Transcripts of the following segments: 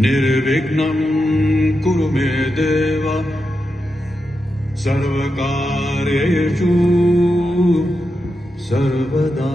निर्विघ्नं कुरु मे देव सर्वकार्येषु सर्वदा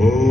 ॐ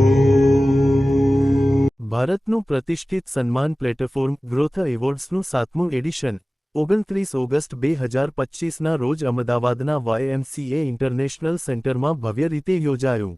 ભારતનું પ્રતિષ્ઠિત સન્માન પ્લેટફોર્મ ગ્રોથ એવોર્ડ્સનું સાતમું એડિશન ઓગણત્રીસ ઓગસ્ટ બે હજાર પચ્ચીસના રોજ અમદાવાદના વાયએમસીએ ઇન્ટરનેશનલ સેન્ટરમાં ભવ્ય રીતે યોજાયું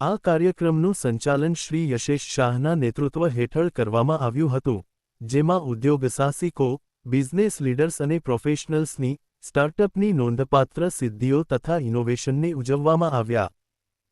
આ કાર્યક્રમનું સંચાલન શ્રી યશેશ શાહના નેતૃત્વ હેઠળ કરવામાં આવ્યું હતું, જેમાં ઉદ્યોગ સાહસિકો, બિઝનેસ લીડર્સ અને પ્રોફેશનલ્સની, સ્ટાર્ટઅપની નોંધપાત્ર સિદ્ધિઓ તથા ઇનોવેશનને ઉજવવામાં આવ્યા.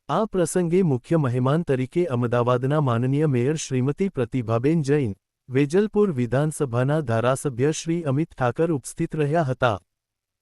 આ પ્રસંગે મુખ્ય મહેમાન તરીકે અમદાવાદના માનનીય મેયર શ્રીમતી પ્રતિભાબેન જૈન, વેજલપુર વિધાનસભાના ધારાસભ્ય શ્રી અમિત ઠાકર ઉપસ્થિત રહ્યા હતા.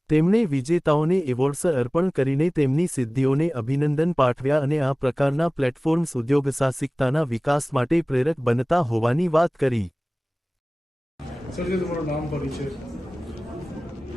તેમણે વિજેતાઓને એવોર્ડ્સ અર્પણ કરીને તેમની સિદ્ધિઓને અભિનંદન પાઠવ્યા અને આ પ્રકારના પ્લેટફોર્મ્સ ઉદ્યોગસાહસિકતાના વિકાસ માટે પ્રેરક બનતા હોવાની વાત કરી. સર જે તમારું નામ પરિચય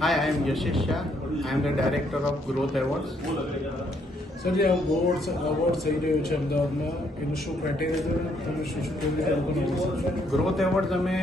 Hi, I am the director of Growth Awards. Sir જે અવોર્ડ અવોર્ડ થઈ રહ્યો છે અમદાવાદમાં એનું શું ક્રાઇટેરિયા છે? તમે શું શું કેવી રીતે? ગ્રોથ એવોર્ડ અમે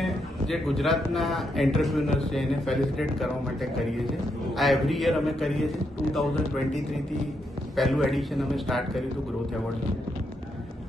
જે ગુજરાતના એન્ટરપ્રિનર્સ છે એને ફેલિસિટેટ કરવા માટે કરીએ છીએ. આ એવરી યર અમે કરીએ છીએ. ટુ થાઉઝન્ડ ટ્વેન્ટી થ્રીથી પહેલું એડિશન અમે સ્ટાર્ટ કર્યું હતું ગ્રોથ એવોર્ડ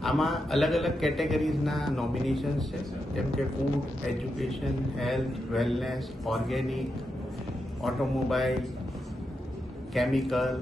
આમાં અલગ અલગ કેટેગરીઝના નોમિનેશન્સ છે. જેમ કે food education health wellness organic automobile chemical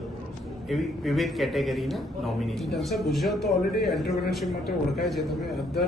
એવી વિવિધ કેટેગરીના નોમિનેશન સર ગુજરાત તો ઓલરેડી એન્ટરપ્રિનરશિપ માટે ઓળખાય છે. તમે અધર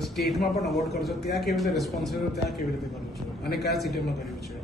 સ્ટેટમાં પણ અવોર્ડ કરશો. ત્યાં કેવી રીતે રિસ્પોન્સિબલ ત્યાં કેવી રીતે કરો છો? અને કયા સિટીમાં કર્યું છે?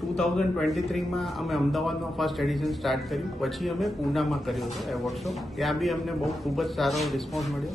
ટુ થાઉઝન્ડ ટ્વેન્ટી થ્રીમાં અમે અમદાવાદમાં ફર્સ્ટ એડિશન સ્ટાર્ટ કર્યું. પછી અમે પૂનામાં કર્યો હતો એવોર્ડ શો ત્યાં બી અમને બહુ ખૂબ જ સારો રિસ્પોન્સ મળ્યો.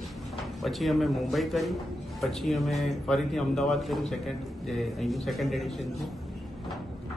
પછી અમે મુંબઈ કર્યું. પછી અમે ફરીથી અમદાવાદ કર્યું સેકન્ડ જે અહીંનું સેકન્ડ એડિશન છે.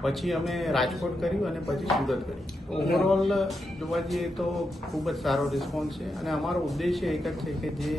પછી અમે રાજકોટ કર્યું અને પછી સુરત કર્યું. ઓવરઓલ જોવા જઈએ તો ખૂબ જ સારો રિસ્પોન્સ છે અને અમારો ઉદ્દેશ્ય એક જ છે કે જે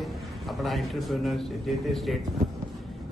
આપણા એન્ટરપ્રિનર્સ છે જે તે સ્ટેટના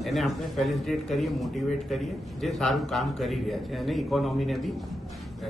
એને આપણે ફેલિસિટેટ કરીએ મોટિવેટ કરીએ જે સારું કામ કરી રહ્યા છે અને ઇકોનોમીને બી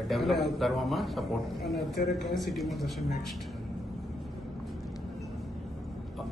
ડેવલપ કરવામાં સપોર્ટ અને અત્યારે કયા સિટીમાં થશે નેક્સ્ટ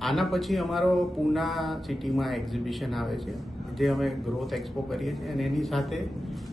આના પછી અમારો પૂના સિટીમાં એક્ઝિબિશન આવે છે. જે અમે ગ્રોથ એક્સપો કરીએ છીએ અને એની સાથે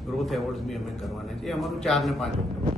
ગ્રોથ એવોર્ડ્સ બી અમે કરવાના છે એ અમારું ચાર ને પાંચ ઓક્ટોબર.